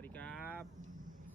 วัสดีครับ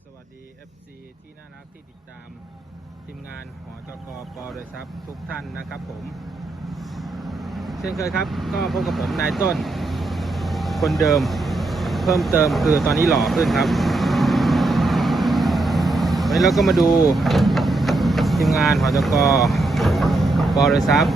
สวัสดี FC ที่น่ารักที่ติดตามทีมงานหอจกปโดยทรัพย์ทุกท่านนะครับผม เช่นเคยครับก็พบกับผมนายต้น คนเดิมเพิ่มเติมคือตอนนี้หล่อขึ้นครับ วันนี้เราก็มาดูทีมงานหอจกปโดยทรัพย์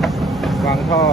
วางท่อ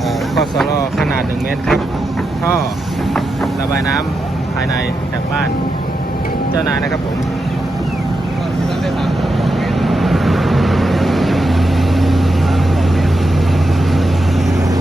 เอ่อข้อสลอขนาด 1 เมตรครับท่อระบายน้ำภายในแถบบ้าน เจ้านายนะครับผม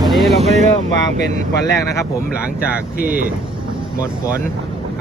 วันนี้เราก็ได้เริ่มวางเป็นวันแรกนะครับผมหลังจากที่หมดฝน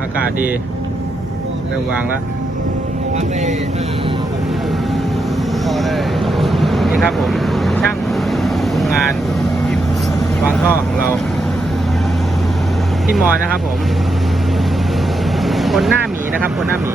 อากาศดี เริ่มวางแล้วนี่ครับผมช่างงาน วางท่อของเรา ที่มอนะครับผม คนหน้าหมีนะครับ คนหน้าหมี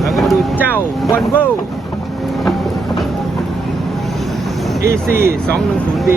แล้วก็มาดูเจ้า Volvo EC 210B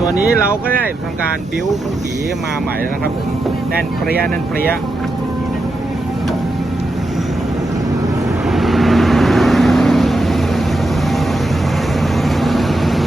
ตัวนี้เราก็ได้ทำการบิ้วผีมาใหม่แล้วนะครับผมแน่นเปรี้ยแน่นเปรี้ย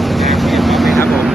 โอเคครับผม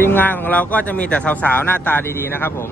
ทีมงานของเราก็จะมีแต่สาวๆ หน้าตาดีๆ นะครับผม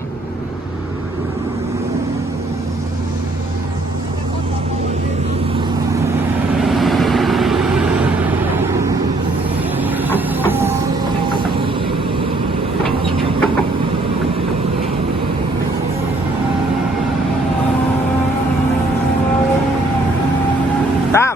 ตาม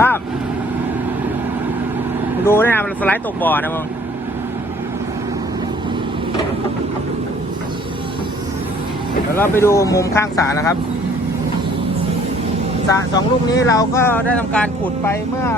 ตามดูเนี่ยมันสไลด์ตกบ่อนะมึง เดี๋ยวเราไปดูมุมข้างสระนะครับสระสองลูกนี้เราก็ได้ทำการขุดไปเมื่อ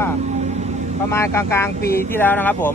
ประมาณกลางๆปีที่แล้วนะครับผม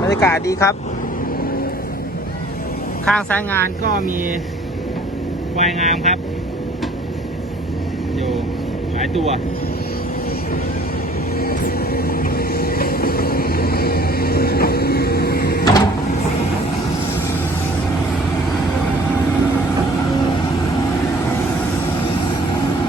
บรรยากาศดีครับ ข้างซ้ายงานก็มีควายงามครับ อยู่หลายตัว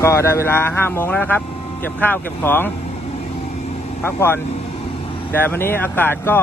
ก็ได้เวลาห้าโมงแล้วครับ เก็บข้าวเก็บของ พักผ่อนแต่วันนี้อากาศก็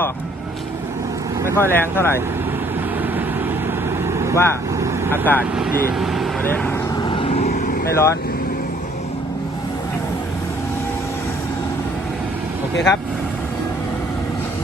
ไม่ค่อยแรงเท่าไหร่ว่าอากาศดีวันนี้ไม่ร้อน โอเคครับ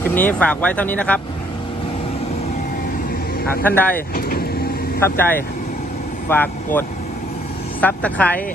คลิปนี้ฝากไว้เท่านี้นะครับ หากท่านใดทับใจ ฝากกดซับสไครต์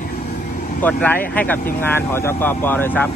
กดไลค์ให้กับทีมงานหอจกปเลยครับ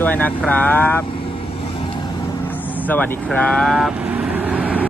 ด้วยนะครับ สวัสดีครับ